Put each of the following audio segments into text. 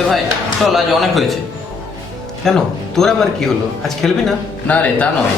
এ ভাই চল আজ অনেক হয়েছে। কেন? তোর আবার কি হলো? আজ খেলবি না? না রে তা নয়।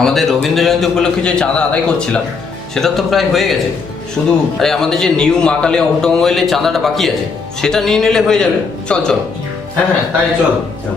আমাদের রবীন্দ্র জয়ন্তী উপলক্ষে যে চাঁদা আদায় করছিলাম সেটা তো প্রায় হয়ে গেছে। শুধু আরে আমাদের যে নিউ মা কালী অটোমোবাইলের চাঁদাটা বাকি আছে সেটা নিয়ে নিলে হয়ে যাবে। চল চল। হ্যাঁ হ্যাঁ তাই চল।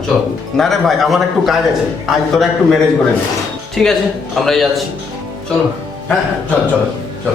চল। না রে ভাই আমার একটু কাজ আছে। আজ তোরা একটু ম্যানেজ করে নে। ঠিক আছে আমরা যাচ্ছি। চলো। হ্যাঁ চল চল চল।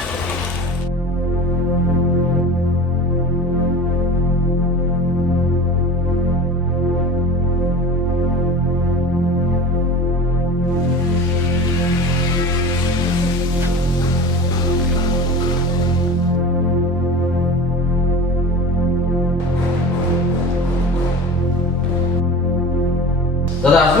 দাদা আসব?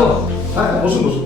হ্যাঁ বসুন বসুন।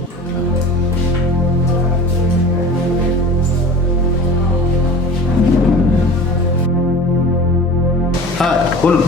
হ্যাঁ বলুন।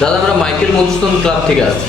দাদা আমরা মাইকেল মধুসূদন ক্লাব থেকে আসছি।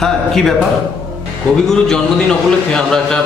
হ্যাঁ কি ব্যাপার? কবিগুরুর জন্মদিন উপলক্ষে আমরা একটা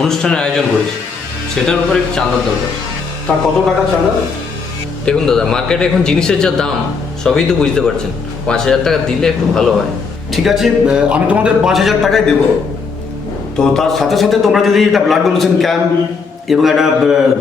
অনুষ্ঠানের আয়োজন করেছি। সেটার উপরে চাঁদার দরকার তা কত টাকা চাঁদা? দেখুন দাদা মার্কেটে এখন জিনিসের যা দাম সবই তো বুঝতে পারছেন। পাঁচ হাজার টাকা দিলে একটু ভালো হয়। ঠিক আছে? আমি তোমাদের পাঁচ হাজার টাকাই দেবো। তো তার সাথে সাথে তোমরা যদি এটা ব্লাড ডোনেশন ক্যাম্প এবং একটা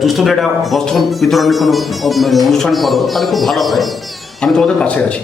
দুস্থদের একটা বস্ত্র বিতরণের কোনো অনুষ্ঠান করো তাহলে খুব ভালো হয়। আমি তোমাদের পাশে আছি।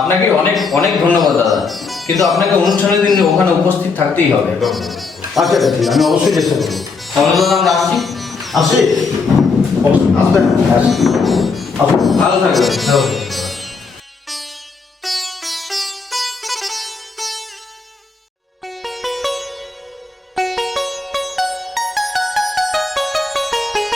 আপনাকে অনেক অনেক ধন্যবাদ দাদা। কিন্তু আপনাকে অনুষ্ঠানের দিন ওখানে উপস্থিত থাকতেই হবে। আচ্ছা আচ্ছা ঠিক আছে, আমি অবশ্যই চেষ্টা করব। তাহলে দাদা আমরা আসছি আসি? আসবেন। ভালো থাকবেন।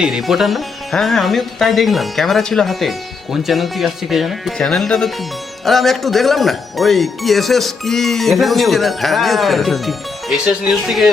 এই রিপোর্টার না? হ্যাঁ হ্যাঁ আমিও তাই দেখলাম। ক্যামেরা ছিল হাতে। কোন চ্যানেল থেকে আসছে কে জানে? চ্যানেলটা তো আরে আমি একটু দেখলাম না। ওই কি এস এস কি হ্যাঁ নিউজ হ্যাঁ। এসএস নিউজ থেকে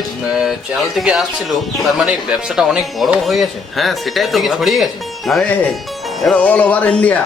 চ্যানেল থেকে আসছিল তার মানে ব্যবসাটা অনেক বড় হয়ে গেছে। হ্যাঁ সেটাই তো ছড়িয়ে গেছে। আরে এরা অল ওভার ইন্ডিয়া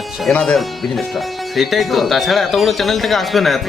আচ্ছা। এনাদের বিজনেসটা সেটাই তো তাছাড়া এত বড় চ্যানেল থেকে আসবে না এত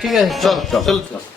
ঠিক আছে চল চল हाँ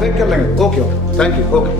वेट कर लेंगे okay okay thank you okay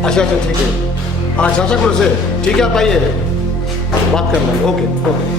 अच्छा अच्छा ठीक है हाँ चाचा को से ठीक है आप आइए बात कर लेंगे ओके ओके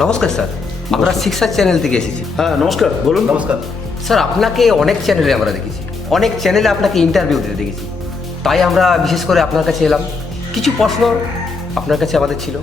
নমস্কার স্যার আমরা শিক্ষা চ্যানেল থেকে এসেছি হ্যাঁ নমস্কার বলুন নমস্কার স্যার আপনাকে অনেক চ্যানেলে আমরা দেখেছি অনেক চ্যানেলে আপনাকে ইন্টারভিউ দিতে দেখেছি তাই আমরা বিশেষ করে আপনার কাছে এলাম। কিছু প্রশ্ন আপনার কাছে আমাদের ছিল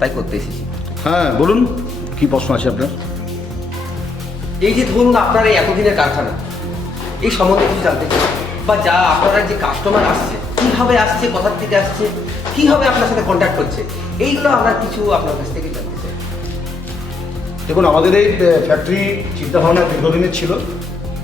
তাই করতে এসেছি। হ্যাঁ বলুন কি প্রশ্ন আছে আপনার? এই যে ধরুন আপনার এই এতদিনের কারখানা এই সম্বন্ধে কিছু জানতে চাই। বা যা আপনারা যে কাস্টমার আসছে কীভাবে আসছে কোথার থেকে আসছে কীভাবে আপনার সাথে কন্ট্যাক্ট করছে এইগুলো আমরা কিছু আপনার কাছ থেকে জানতে চাই। দেখুন আমাদের এই ফ্যাক্টরি চিন্তাভাবনা দীর্ঘদিনের ছিল।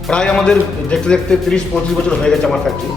প্রায় আমাদের দেখতে দেখতে তিরিশ পঁয়ত্রিশ বছর হয়ে গেছে আমার ফ্যাক্টরি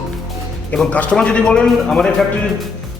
এবং কাস্টমার যদি বলেন আমাদের ফ্যাক্টরির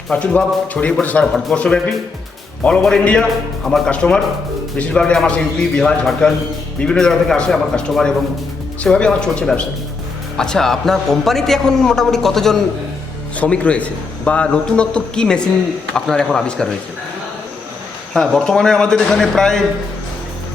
প্রাচুর্ভাব ছড়িয়ে পড়ে সারা ভারতবর্ষব্যাপী অল ওভার ইন্ডিয়া আমার কাস্টমার বেশিরভাগই আমার ইউপি বিহার ঝাড়খণ্ড বিভিন্ন জায়গা থেকে আসে আমার কাস্টমার এবং সেভাবেই আমার চলছে ব্যবসা। আচ্ছা আপনার কোম্পানিতে এখন মোটামুটি কতজন শ্রমিক রয়েছে? বা নতুনত্ব কি মেশিন আপনার এখন আবিষ্কার হয়েছে? হ্যাঁ বর্তমানে আমাদের এখানে প্রায়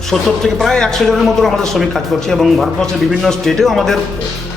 সত্তর থেকে প্রায় একশো জনের মতো আমাদের শ্রমিক কাজ করছে এবং ভারতবর্ষের বিভিন্ন স্টেটেও আমাদের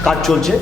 কাজ চলছে।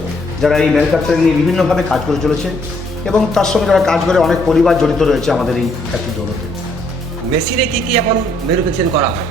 যারা এই ম্যানুফ্যাকচারিং নিয়ে বিভিন্নভাবে কাজ করে চলেছে এবং তার সঙ্গে যারা কাজ করে অনেক পরিবার জড়িত রয়েছে আমাদের এই ফ্যাক্টরি দৌলতে মেশিনে কী কী এখন ম্যানুফ্যাকচারিং করা হয়?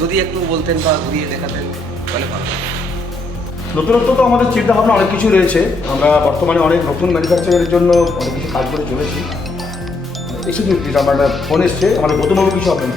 যদি একটু বলতেন বা ঘুরিয়ে দেখাতেন তাহলে ভালো নতুনত্ব তো আমাদের চিন্তাভাবনা অনেক কিছু রয়েছে। আমরা বর্তমানে অনেক নতুন ম্যানুফ্যাকচারের জন্য অনেক কিছু কাজ করে চলেছি। এক্সকিউটিভ প্লিজ আমার ফোন এসছে আমাদের গৌতমবাবু কিছু আপনার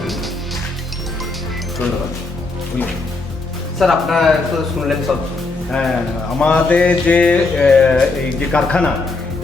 ধন্যবাদ। স্যার আপনার তো শুনলেন সব। আমাদের যে এই যে কারখানা,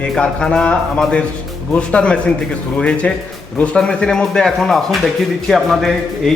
এই কারখানা আমাদের রোস্টার মেশিন থেকে শুরু হয়েছে। রোস্টার মেশিনের মধ্যে এখন আসুন দেখিয়ে দিচ্ছি আপনাদের এই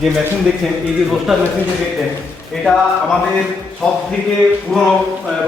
যে মেশিন দেখছেন, এই যে রোস্টার মেশিন যে দেখছেন, এটা আমাদের সব থেকে পুরনো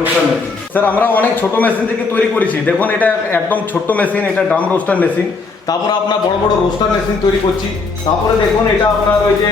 রোস্টার মেশিন। স্যার, আমরা অনেক ছোট মেশিন থেকে তৈরি করেছি। দেখুন, এটা একদম ছোট্ট মেশিন, এটা ড্রাম রোস্টার মেশিন। তারপরে আপনার বড় বড় রোস্টার মেশিন তৈরি করছি। তারপরে দেখুন, এটা আপনার ওই যে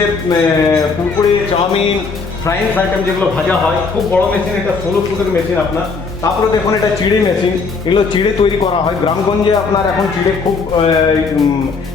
কুরকুড়ি চাউমিন ফ্রাইংস আইটেম যেগুলো ভাজা হয় খুব বড় মেশিন এটা ষোলো ফুটের মেশিন আপনার। তারপরে দেখুন এটা চিড়ে মেশিন। এগুলো চিড়ে তৈরি করা হয়। গ্রামগঞ্জে আপনার এখন চিড়ে খুব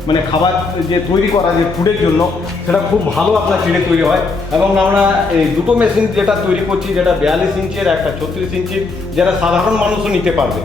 মানে খাবার যে তৈরি করা, যে ফুডের জন্য, সেটা খুব ভালো আপনার চিড়ে তৈরি হয়। এবং আমরা এই দুটো মেশিন যেটা তৈরি করছি, যেটা বিয়াল্লিশ ইঞ্চের, একটা ছত্রিশ ইঞ্চির, যেটা সাধারণ মানুষও নিতে পারবে।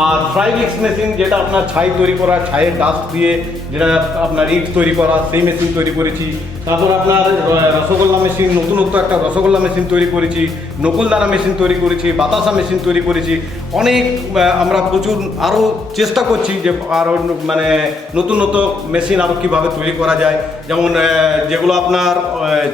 আর ফ্রাই মিক্স মেশিন, যেটা আপনার ছাই তৈরি করা, ছাইয়ের ডাস্ট দিয়ে যেটা আপনার ইট তৈরি করা, সেই মেশিন তৈরি করেছি। তারপর আপনার রসগোল্লা মেশিন, নতুনত্ব একটা রসগোল্লা মেশিন তৈরি করেছি। নকুলদানা মেশিন তৈরি করেছি, বাতাসা মেশিন তৈরি করেছি। অনেক আমরা প্রচুর আরও চেষ্টা করছি যে আরও মানে নতুন নতুন মেশিন আরও কীভাবে তৈরি করা যায়। যেমন যেগুলো আপনার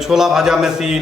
ছোলা ভাজা মেশিন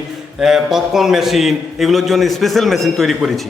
পপকর্ন মেশিন এগুলোর জন্য স্পেশাল মেশিন তৈরি করেছি।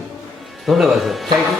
ধন্যবাদ স্যার। থ্যাংক ইউ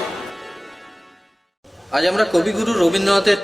আজ আমরা কবিগুরু রবীন্দ্রনাথের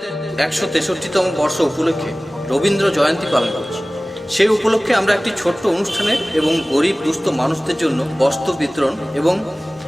একশো তেষট্টিতম বর্ষ উপলক্ষে রবীন্দ্র জয়ন্তী পালন করছি। সেই উপলক্ষে আমরা একটি ছোট্ট অনুষ্ঠানে এবং গরিব দুস্থ মানুষদের জন্য বস্ত্র বিতরণ এবং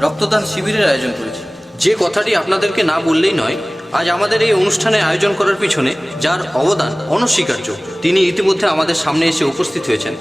রক্তদান শিবিরের আয়োজন করেছি। যে কথাটি আপনাদেরকে না বললেই নয়, আজ আমাদের এই অনুষ্ঠানে আয়োজন করার পিছনে যার অবদান অনস্বীকার্য, তিনি ইতিমধ্যে আমাদের সামনে এসে উপস্থিত হয়েছেন।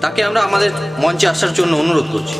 তাকে আমরা আমাদের মঞ্চে আসার জন্য অনুরোধ করছি।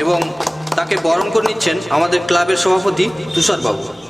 এবং তাকে বরণ করে নিচ্ছেন আমাদের ক্লাবের সভাপতি তুষারবাবু।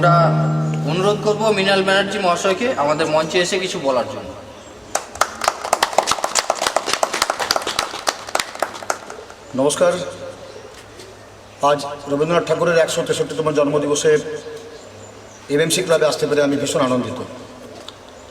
আমরা অনুরোধ করব মৃণাল ব্যানার্জি মহাশয়কে আমাদের মঞ্চে এসে কিছু বলার জন্য। নমস্কার। আজ রবীন্দ্রনাথ ঠাকুরের একশো তেষট্টিতম জন্মদিবসে এমএমসি ক্লাবে আসতে পেরে আমি ভীষণ আনন্দিত।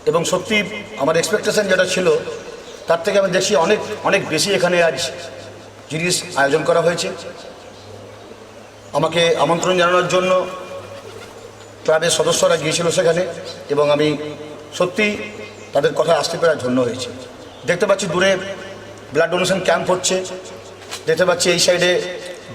এবং সত্যি আমার এক্সপেকটেশন যেটা ছিল, তার থেকে আমি দেখছি অনেক অনেক বেশি এখানে আজ জিনিস আয়োজন করা হয়েছে। আমাকে আমন্ত্রণ জানানোর জন্য ক্লাবের সদস্যরা গিয়েছিল সেখানে এবং আমি সত্যি তাদের কথা আসতে পেরে ধন্য হয়েছে। দেখতে পাচ্ছি দূরে ব্লাড ডোনেশন ক্যাম্প হচ্ছে। দেখতে পাচ্ছি এই সাইডে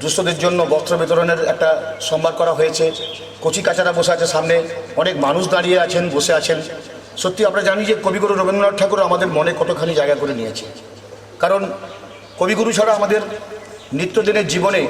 দুস্থদের জন্য বস্ত্র বিতরণের একটা সম্ভার করা হয়েছে। কচি কাচারা বসে আছে সামনে। অনেক মানুষ দাঁড়িয়ে আছেন, বসে আছেন। সত্যি আমরা জানি যে কবিগুরু রবীন্দ্রনাথ ঠাকুর আমাদের মনে কতখানি জায়গা করে নিয়েছে। কারণ কবিগুরু ছাড়া আমাদের নিত্যদিনের জীবনে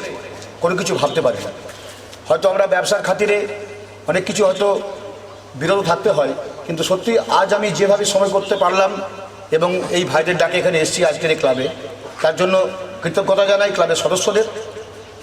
কোনো কিছু ভাবতে পারি না। হয়তো আমরা ব্যবসার খাতিরে অনেক কিছু হয়তো বিরত থাকতে হয়, কিন্তু সত্যি আজ আমি যেভাবে সময় করতে পারলাম এবং এই ভাইদের ডাকে এখানে এসেছি আজকের এই ক্লাবে, তার জন্য কৃতজ্ঞতা জানাই ক্লাবের সদস্যদের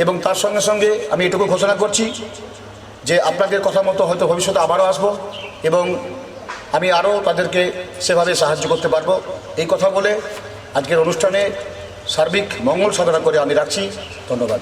এবং তার সঙ্গে সঙ্গে আমি এটুকু ঘোষণা করছি যে আপনাদের কথা মতো হয়তো ভবিষ্যতে আবারও আসব এবং আমি আরও তাদেরকে সেভাবে সাহায্য করতে পারব। এই কথা বলে আজকের অনুষ্ঠানে সার্বিক মঙ্গল সাধনা করে আমি রাখছি। ধন্যবাদ।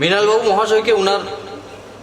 মৃণালবাবু মহাশয়কে ওনার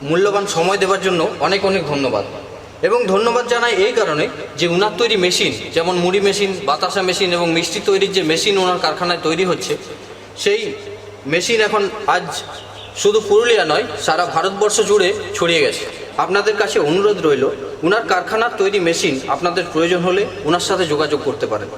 মূল্যবান সময় দেওয়ার জন্য অনেক অনেক ধন্যবাদ। এবং ধন্যবাদ জানাই এই কারণে যে উনার তৈরি মেশিন, যেমন মুড়ি মেশিন, বাতাসা মেশিন এবং মিষ্টি তৈরির যে মেশিন ওনার কারখানায় তৈরি হচ্ছে, সেই মেশিন এখন আজ শুধু পুরুলিয়া নয়, সারা ভারতবর্ষ জুড়ে ছড়িয়ে গেছে। আপনাদের কাছে অনুরোধ রইল, উনার কারখানার তৈরি মেশিন আপনাদের প্রয়োজন হলে ওনার সাথে যোগাযোগ করতে পারেন।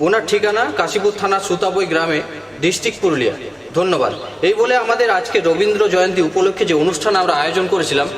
ওনার ঠিকানা কাশীপুর থানা সুতাবই গ্রামে, ডিস্ট্রিক্ট পুরুলিয়া। ধন্যবাদ। এই বলে আমাদের আজকে রবীন্দ্র জয়ন্তী উপলক্ষে যে অনুষ্ঠান আমরা আয়োজন করেছিলাম,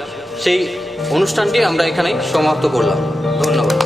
সেই অনুষ্ঠানটি আমরা এখানেই সমাপ্ত করলাম। ধন্যবাদ।